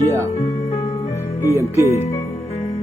Yeah AMK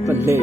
ပလေ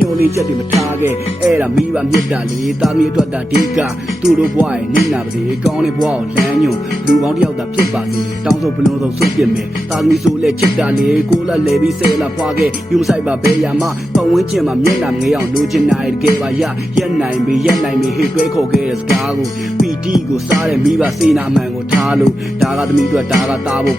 ညိုလေးချက်တွေမထားခဲ့အဲ့ဒါမိဘမြစ်တာလေတာမီအတွက်တာဒီကသူတို့ဘွားရဲ့နင့်နာပါစေကောင်းတဲ့ဘွားကိုလမ်းညွန်လူပေါင်းတယောက်သာဖြစ်ပါစေတောင်းဆိုဘလုံးဆုံးစွန့်ပစ်မယ်တာမီဆိုလဲချစ်တာလေကိုလက်လဲပြီးဆဲလာဖွာခဲ့ယူမဆိုင်ပါဘဲရမပတ်ဝန်းကျင်မှာမျက်နှာငေးအောင်လိုချင်နိုင်တကယ်ပါရရက်နိုင်ပြီရက်နိုင်ပြီဟေ့တွဲခေါ်ခဲ့တဲ့စကားကိုပီတီကိုစားတဲ့မိဘစေနာမှန်ကိုထားလို့ဒါကသမီးအတွက်ဒါကသားဖို့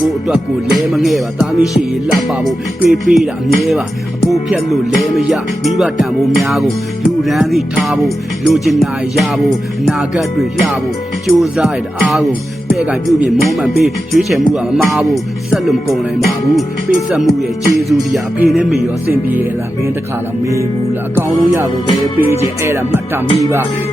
ကိုအတွက်ကိုလဲမငဲ့ပါတာမီရှိရင်လှပဖို့တွေးပေးတာအမြဲပါ အဖိုးဖြတ်လို့လဲမရမိဘတန်ဖို့များကိုလူရန်စီထားဖို့လိုချင်နိုင်ရဖို့အနာဂတ်တွေလှဖို့စူးစားရတဲ့အားကိုပဲ့ကပြုပြင်မုံမှန်ပေးရွေးချယ်မှုကမမားဘူးဆက်လို့မကုန်နိုင်ပါဘူးပေးဆက်မှုရဲ့ကျေးဇူးတရားအဖေနဲ့မေရောစင်ပြေလားမင်းတခါလားမေးဘူးလားအကောင်းဆုံးရဖို့ပဲပေးခြင်းအဲ့ဒါမှတ်ထားမိပါ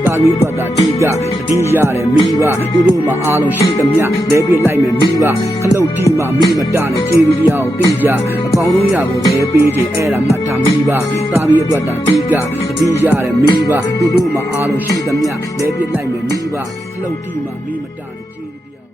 တာမီးအတွက်တာဒီကတတိရတယ်မိပါသူတို့မှာအားလုံးရှိသမျှလဲပြလိုက်မယ်မိပါခလုတ်တီမှမိမတနဲ့ကျေးဇူးတရားကိုသိကြအကောင်းဆုံးရဖို့ပဲပေးခြင်းအဲ့ဒါမှတ်ထားမိပါတာမီးအတွက်တာဒီကတတိရတယ်မိပါသူတို့မှာအားလုံးရှိသမျှလဲပြလိုက်မယ်မိပါခလုတ်တီမှမိမတနဲ့ကျေးဇူး